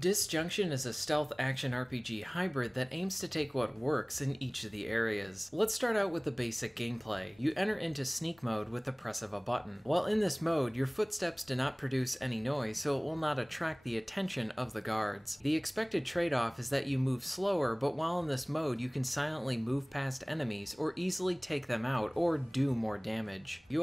Disjunction is a stealth action RPG hybrid that aims to take what works in each of the areas. Let's start out with the basic gameplay. You enter into sneak mode with the press of a button. While in this mode, your footsteps do not produce any noise, so it will not attract the attention of the guards. The expected trade-off is that you move slower, but while in this mode, you can silently move past enemies or easily take them out or do more damage. You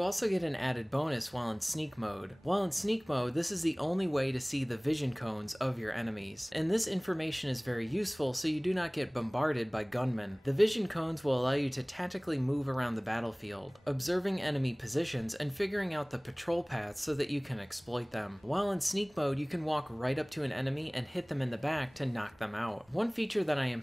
also get an added bonus while in sneak mode. While in sneak mode, this is the only way to see the vision cones of your enemies enemies, and this information is very useful so you do not get bombarded by gunmen. The vision cones will allow you to tactically move around the battlefield, observing enemy positions and figuring out the patrol paths so that you can exploit them. While in sneak mode, you can walk right up to an enemy and hit them in the back to knock them out. One feature that I am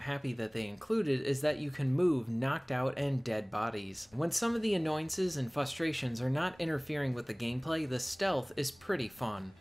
happy that they included is that you can move knocked out and dead bodies. When some of the annoyances and frustrations are not interfering with the gameplay, the stealth is pretty fun.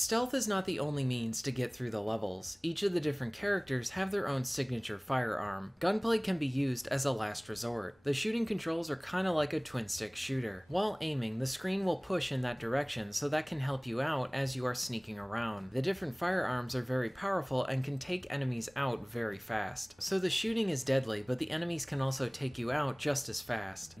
Stealth is not the only means to get through the levels. Each of the different characters have their own signature firearm. Gunplay can be used as a last resort. The shooting controls are kinda like a twin-stick shooter. While aiming, the screen will push in that direction, so that can help you out as you are sneaking around. The different firearms are very powerful and can take enemies out very fast. So the shooting is deadly, but the enemies can also take you out just as fast.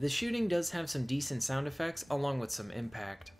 The shooting does have some decent sound effects along with some impact.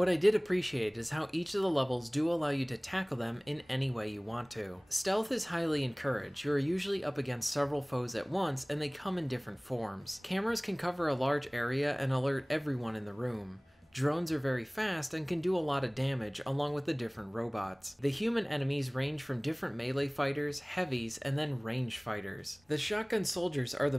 What I did appreciate is how each of the levels do allow you to tackle them in any way you want to. Stealth is highly encouraged, you are usually up against several foes at once and they come in different forms. Cameras can cover a large area and alert everyone in the room. Drones are very fast and can do a lot of damage along with the different robots. The human enemies range from different melee fighters, heavies, and then range fighters. The shotgun soldiers are the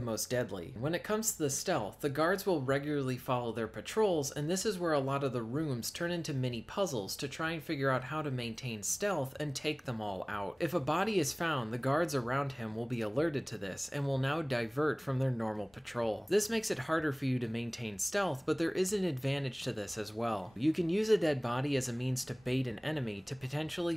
most deadly. When it comes to the stealth, the guards will regularly follow their patrols and this is where a lot of the rooms turn into mini puzzles to try and figure out how to maintain stealth and take them all out. If a body is found, the guards around him will be alerted to this and will now divert from their normal patrol. This makes it harder for you to maintain stealth, but there is an advantage to this this as well. You can use a dead body as a means to bait an enemy to potentially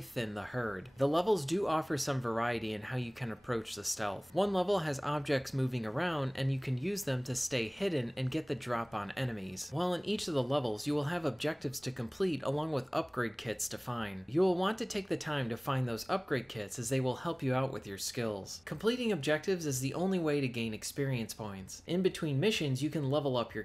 thin the herd. The levels do offer some variety in how you can approach the stealth. One level has objects moving around and you can use them to stay hidden and get the drop on enemies. While in each of the levels you will have objectives to complete along with upgrade kits to find. You will want to take the time to find those upgrade kits as they will help you out with your skills. Completing objectives is the only way to gain experience points. In between missions you can level up your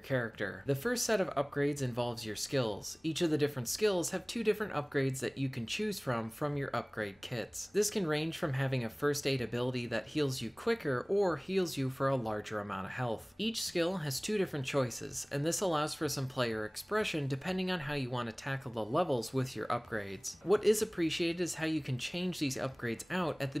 character. The first set of upgrades involves involves your skills. Each of the different skills have two different upgrades that you can choose from from your upgrade kits. This can range from having a first aid ability that heals you quicker or heals you for a larger amount of health. Each skill has two different choices, and this allows for some player expression depending on how you want to tackle the levels with your upgrades. What is appreciated is how you can change these upgrades out at the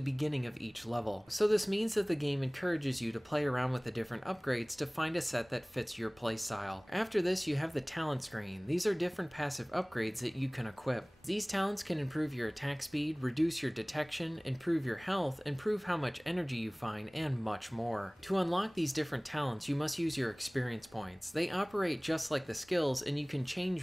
beginning of each level. So this means that the game encourages you to play around with the different upgrades to find a set that fits your playstyle. After this, you have the talent screen screen. These are different passive upgrades that you can equip. These talents can improve your attack speed, reduce your detection, improve your health, improve how much energy you find, and much more. To unlock these different talents, you must use your experience points. They operate just like the skills, and you can change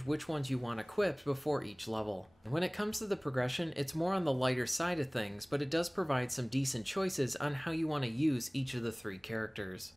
which ones you want equipped before each level. When it comes to the progression, it's more on the lighter side of things, but it does provide some decent choices on how you want to use each of the three characters.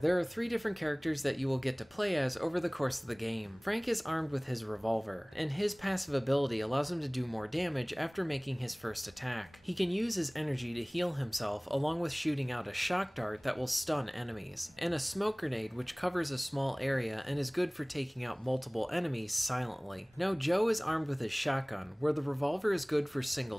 There are three different characters that you will get to play as over the course of the game. Frank is armed with his revolver, and his passive ability allows him to do more damage after making his first attack. He can use his energy to heal himself along with shooting out a shock dart that will stun enemies, and a smoke grenade which covers a small area and is good for taking out multiple enemies silently. Now Joe is armed with his shotgun. Where the revolver is good for single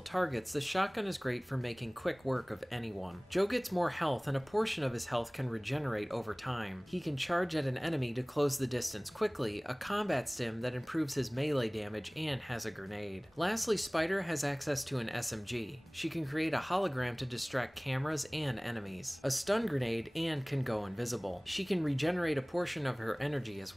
targets, the shotgun is great for making quick work of anyone. Joe gets more health and a portion of his health can regenerate over over time. He can charge at an enemy to close the distance quickly, a combat stim that improves his melee damage, and has a grenade. Lastly, Spider has access to an SMG. She can create a hologram to distract cameras and enemies, a stun grenade, and can go invisible. She can regenerate a portion of her energy as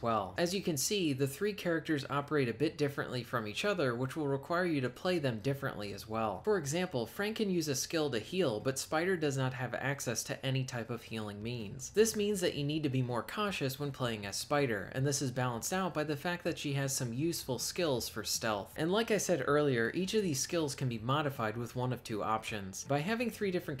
well. As you can see, the three characters operate a bit differently from each other, which will require you to play them differently as well. For example, Frank can use a skill to heal, but Spider does not have access to any type of healing means. This means that you need to be more cautious when playing as Spider, and this is balanced out by the fact that she has some useful skills for stealth. And like I said earlier, each of these skills can be modified with one of two options. By having three different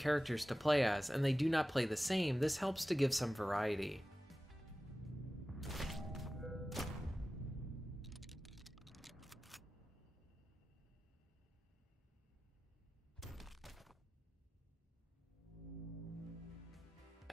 characters to play as, and they do not play the same, this helps to give some variety.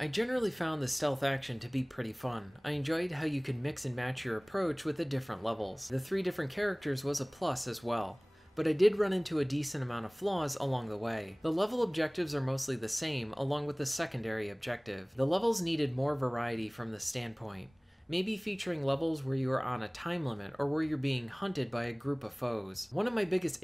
I generally found the stealth action to be pretty fun. I enjoyed how you could mix and match your approach with the different levels. The three different characters was a plus as well but I did run into a decent amount of flaws along the way. The level objectives are mostly the same, along with the secondary objective. The levels needed more variety from the standpoint maybe featuring levels where you are on a time limit or where you're being hunted by a group of foes. One of my biggest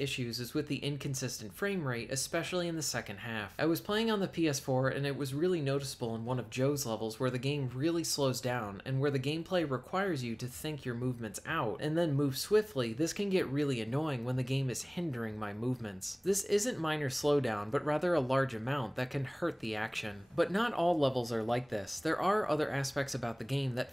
issues is with the inconsistent frame rate, especially in the second half. I was playing on the PS4 and it was really noticeable in one of Joe's levels where the game really slows down and where the gameplay requires you to think your movements out and then move swiftly, this can get really annoying when the game is hindering my movements. This isn't minor slowdown, but rather a large amount that can hurt the action. But not all levels are like this. There are other aspects about the game that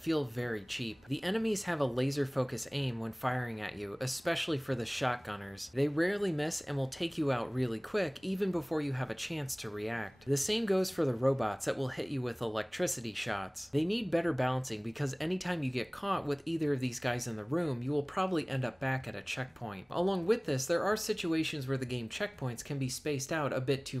feel very very cheap. The enemies have a laser focus aim when firing at you, especially for the shotgunners. They rarely miss and will take you out really quick even before you have a chance to react. The same goes for the robots that will hit you with electricity shots. They need better balancing because anytime you get caught with either of these guys in the room, you will probably end up back at a checkpoint. Along with this, there are situations where the game checkpoints can be spaced out a bit too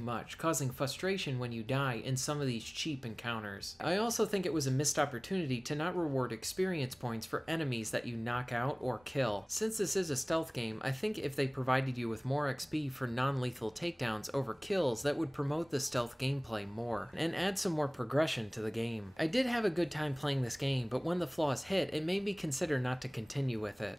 much, causing frustration when you die in some of these cheap encounters. I also think it was a missed opportunity to not reward experience points for enemies that you knock out or kill. Since this is a stealth game, I think if they provided you with more XP for non-lethal takedowns over kills, that would promote the stealth gameplay more, and add some more progression to the game. I did have a good time playing this game, but when the flaws hit, it made me consider not to continue with it.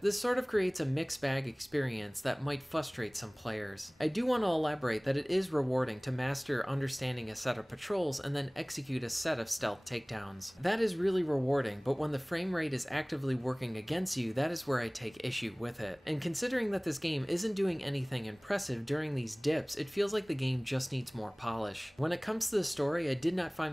This sort of creates a mixed bag experience that might frustrate some players. I do want to elaborate that it is rewarding to master understanding a set of patrols and then execute a set of stealth takedowns. That is really rewarding, but when the frame rate is actively working against you, that is where I take issue with it. And considering that this game isn't doing anything impressive during these dips, it feels like the game just needs more polish. When it comes to the story, I did not find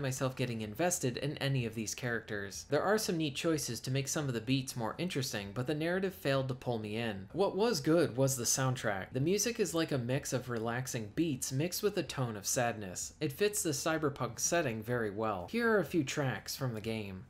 myself getting invested in any of these characters. There are some neat choices to make some of the beats more interesting, but the narrative failed to pull me in. What was good was the soundtrack. The music is like a mix of relaxing beats mixed with a tone of sadness. It fits the cyberpunk setting very well. Here are a few tracks from the game.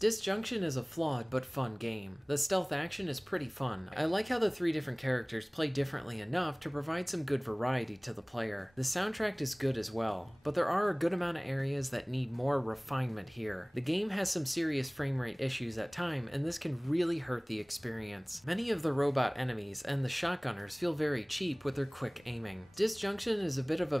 Disjunction is a flawed but fun game. The stealth action is pretty fun. I like how the three different characters play differently enough to provide some good variety to the player. The soundtrack is good as well, but there are a good amount of areas that need more refinement here. The game has some serious frame rate issues at time, and this can really hurt the experience. Many of the robot enemies and the shotgunners feel very cheap with their quick aiming. Disjunction is a bit of a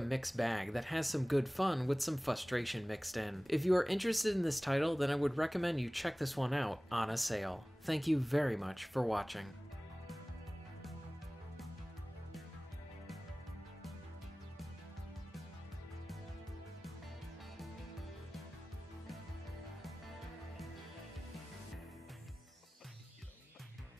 mixed bag that has some good fun with some frustration mixed in. If you are interested in this title, then I would recommend check this one out on a sale. Thank you very much for watching.